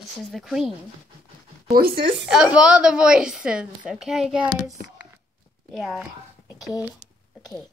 This is the queen Voices. of all the voices. Okay, guys. Yeah. Okay. Okay.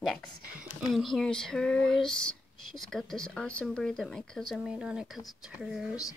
Next. And here's hers. She's got this awesome braid that my cousin made on it because it's hers.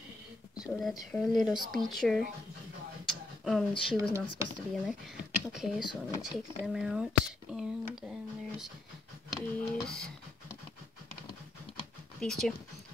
So that's her little speecher. Um, she was not supposed to be in there. Okay, so let me take them out. And then there's these. These two.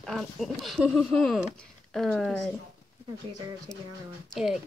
Um, uh, jeez, I gotta take another one. uh,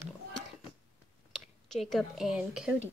Jacob and Cody.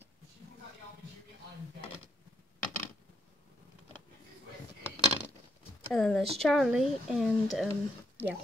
And then there's Charlie, and um, yeah,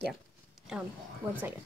yeah. Um, one second.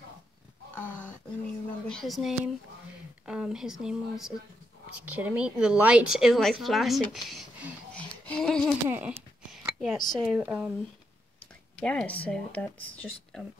Uh, let me remember his name. Um, his name was. Uh, kidding me? The light is like flashing. yeah. So um, yeah. So that's just um.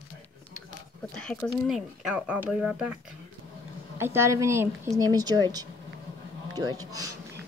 What the heck was his name? I'll, I'll be right back. I thought of a name. His name is George. George.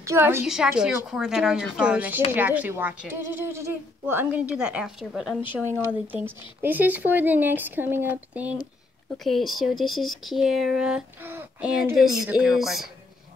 George. Oh, you should actually George. record that on your George, phone, George, and you should George, actually watch it. do, do, do, do, do. Well, I'm gonna do that after, but I'm showing all the things. This is for the next coming up thing. Okay, so this is Kiara, and this is, quick.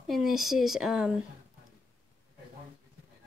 and this is um.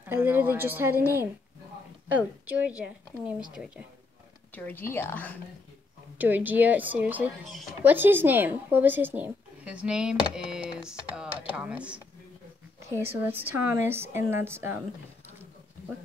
I, don't literally just had a name. Oh, Georgia. Her name is Georgia. Georgia. Georgia. Seriously, what's his name? What was his name? His name is uh, Thomas. Okay, so that's Thomas, and that's um. What?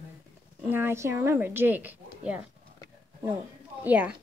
No, I can't remember. Jake. Yeah. No. Yeah.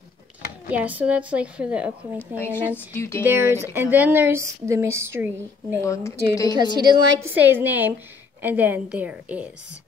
Yeah. So that's like for the upcoming thing, and then Damien there's and then there's the mystery name Look, dude because he Damien doesn't like to say his name, and then there is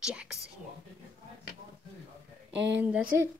Jackson, and that's it.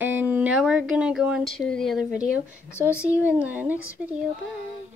And now we're gonna go on to the other video. So I'll see you in the next video. Bye.